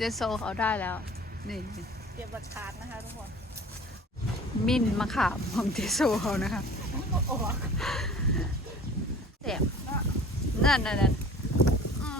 เจโซเขาได้แล้ว นี่เตรียมบัตรคาร์ดนะคะทุกคน มิ้นท์มะขามของเจโซเขานะคะโอ้โหแซ่บนั่นนั่นนั่นอื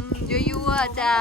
มยั่วๆจ้า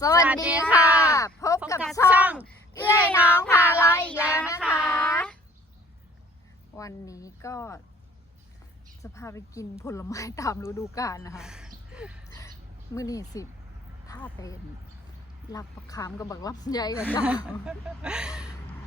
สวัสดีค่ะ พบกับช่อง เอื้อยน้องพาเราอีกแล้วนะคะ วันนี้ก็จะพาไปกินผลไม้ตามฤดูกาลนะคะ มื่อนี้สิพาไปหลักประคามกับบักลำไยกันจ้า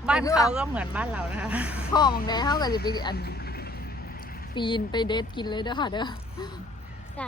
บ้านเขาก็เหมือนบ้านเรานะคะพ่อมองได้เท่ากับจะไปอัน ปีนไปเดทกินเลยเด้อค่ะเด้อจ้ะ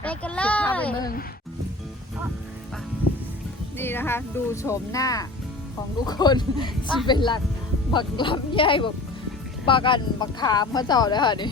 ไปกันเลสิพาไปยเมืองไปนี่นะคะ ดูโฉมหน้าของทุกคนสิเป็นหลักบักลำไยแบบบักอันบักขามพระเจ้าเลยค่ะนี่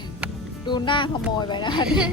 ดูหน้าขโมยไปนะคะนี่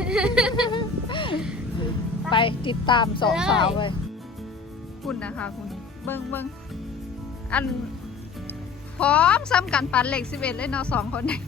ไปติดตามสองสาวไปคุณนะคะคุณเบิ้งเบิ้งอันพร้อมซ้ำกันปันเหล็กสิบเอ็ดเลยเนาะสองคนนี้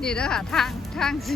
นี่เด้อค่ะทางทางสิ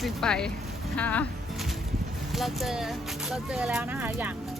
สิไปหาเราเจอเราเจอแล้วนะคะอย่างหนึ่ง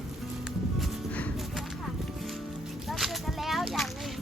เราเจอกันแล้วอย่างหนึ่ง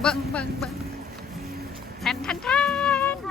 เบิ้งเบิ้งเบิ้ง แทนแทนแท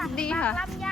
นดีค่ะลำไย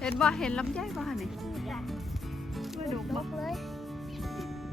เห็นว่าเห็นลำไยป่ะนี่นี่จ้ะไม่ดูลบ่กเลย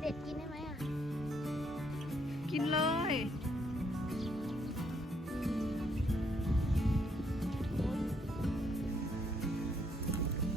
เด็ดกินได้ไหมอะ กินเลย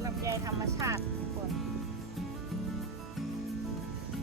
ลำไยธรรมชาติทุกคน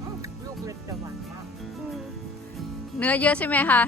อื้อลูกเล็กแต่หวานมากอืมเนื้อเยอะใช่ไหมคะ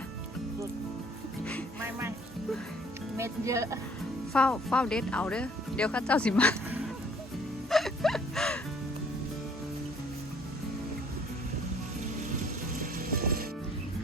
ไม่ไม่เม็ดเยอะ เฝ้าเฝ้าเด็ดเอาเด้อเดี๋ยวเข้าเจ้าสิมา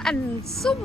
อันซุ่ม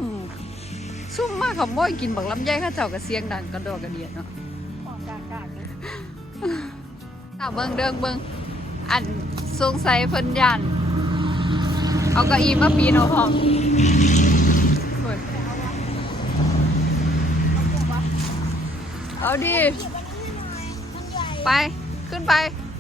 ซุ่มมากขโมยกินบักลำไยเข้าเจ้าก็เสียงดังกระโดดกระเดียดเนาะของกลางกลางเลยตาเบิงเดิงเบิงอันสงสัยเพิ่นยันเอาเก้าอี้มาปีนเอาพร้อมเฮ้ย เอาดิหยิบอันนี้ให้หน่อยมันใหญ่ไป ขึ้นไป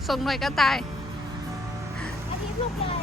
ส่งหน่วยกระต่ายอันนี้ลูกใหญ่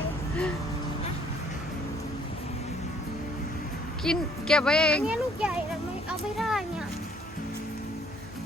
กินเก็บไว้เออัง นนี้ลูกใหญ่แต่ไม่เอาไม่ได้เนี่ย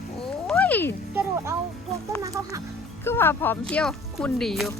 โอ้ย กระโดดเอาตัวต้นไม้เขาหักคือว่าผอมเที่ยว คุณดีอยู่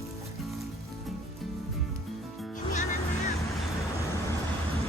ยังมีอันนั้นไหมอะ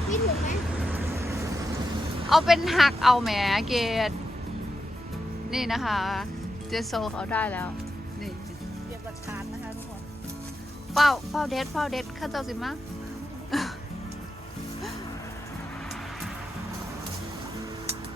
พี่ถึงไหมเอาเป็นหักเอาแหมเกด นี่นะคะ เจโซเขาได้แล้ว นี่เตรียมบัตรคาร์ดนะคะทุกคนเฝ้าเฝ้าเด็ดเฝ้าเด็ดข้าเจ้าสิมา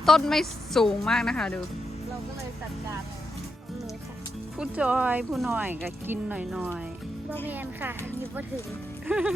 ต้นไม่สูงมากนะคะดู เราก็เลยจัดการเลยของหนูค่ะผู้จอยผู้หน่อยก็กินหน่อยหน่อยบะแมนค่ะหยิบมาถึง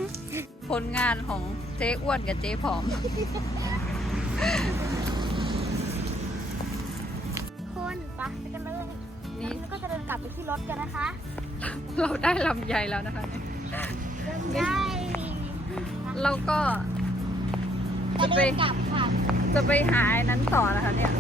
ๆผลงานของเจ๊อ้วนกับเจ๊ผอม ไปไปกันเลยนี่ แล้วก็จะเดินกลับไปที่รถกันนะคะเราได้ลำไยแล้วนะคะ เดินได้เราก็ จะเดินกลับค่ะจะไปหาไอ้นั้นต่อนะคะเนี่ย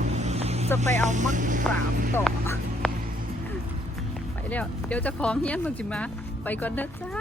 จะไปเอามะขามต่อ ไปเดี๋ยวเดี๋ยวจะของเฮี้ยนมึงจิมา ไปก่อนนะจ้า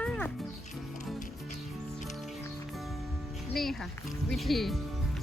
นี่ค่ะ วิธี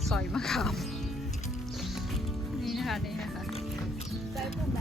สอยมะขาม นี่นะคะนี่นะคะ ใจพูดไหม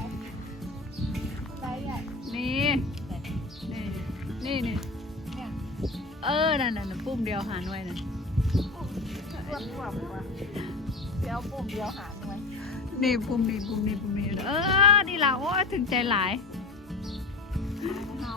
ใจใหญ่นี่ นี่ นี่นี่เนี่ยเออ นั่นน่ะปุ่มเดียวหาหน่วยน่ะรวบรวบว่ะเดี๋ยวปุ่มเดียวหาหน่วยนี่ปุ่มนี้ปุ่มนี้ปุ่มนี้เออ นี่ล่ะโอ้ยถึงใจหลายเฮา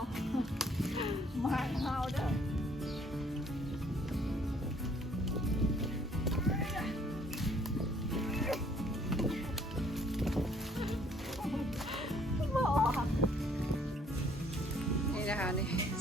มาเฮาเด้อ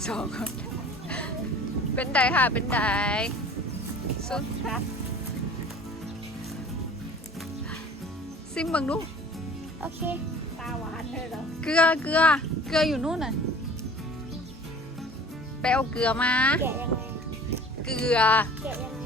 สองคนเป็นไดค่ะ เป็นไดสุดค่ะซิมเบังดูโอเค ตาหวานเลยเหรอ เกลือ เกลือ เกลืออยู่นู่นน่ะ ไปเอาเกลือมา แกะยังไง เกลือ แกะยังไง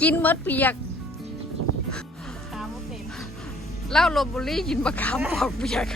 กินมดเปียกตาไม่เป็นเหล้าโรบุรี่กินบักขามปอกเปียก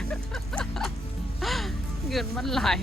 เงินมันหลาย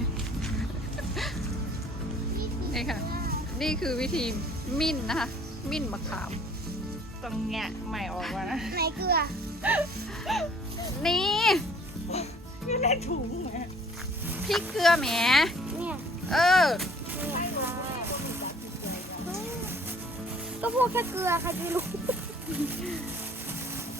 นี่ค่ะ นี่คือวิธีมิ้นนะคะ มิ้นมะขาม ตรงเนี้ยใหม่ออกมานะ ไหนเกลือนี่ ไม่ได้ถุงแหมพริกเกลือแหม เนี่ยเออ เนี่ยก็พวกแค่เกลือใครจะรู้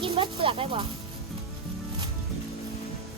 กินเบิดเปลือกได้บ่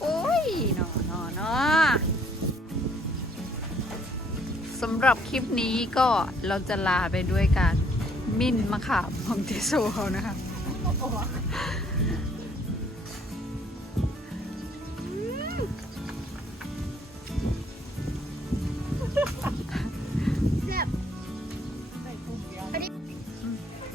โอ้ยหนอหนอหนอ สำหรับคลิปนี้ก็เราจะลาไปด้วยการมิ้นมะขามของเจโซเขานะคะ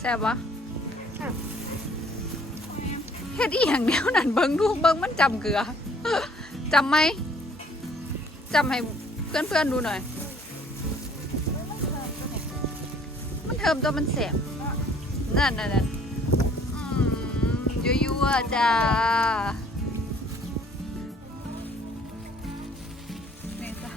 แซ่บวะเฮ็ดอีหยังเดียวนั่นเบิ่งดูเบิ่งมันจำเกลือจำไหมจำให้ เพื่อนๆดูหน่อย มันเทิมตัวมันแสบนั่นนั่นนั่นยั่วๆจ้า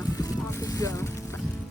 กพริกเกลืออ๋อพริกเกลือ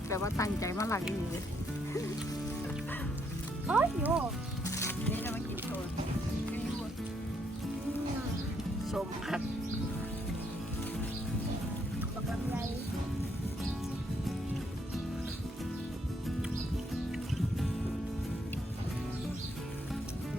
แปลว่าตั้งใจมาหลังอยู่เลยโอ้ยโยนี่จะมากินโชว์สมผัดตกลำไร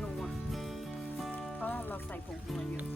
นัวเพราะเราใส่ผงนัวเยอะ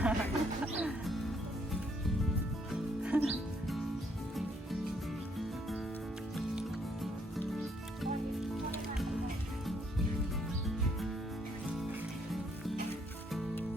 ส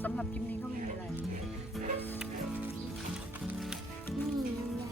ำหรับคลิปนี้ก็ไม่มีอะไร นี่ลำไร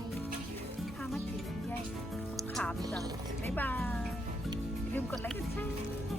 พามาถึงแยกขามจ้ะบ๊ายบาย อย่าลืมกดไลค์กดแชร์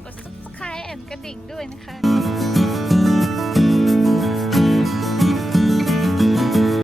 กด subscribe แอนกระดิ่งด้วยนะคะ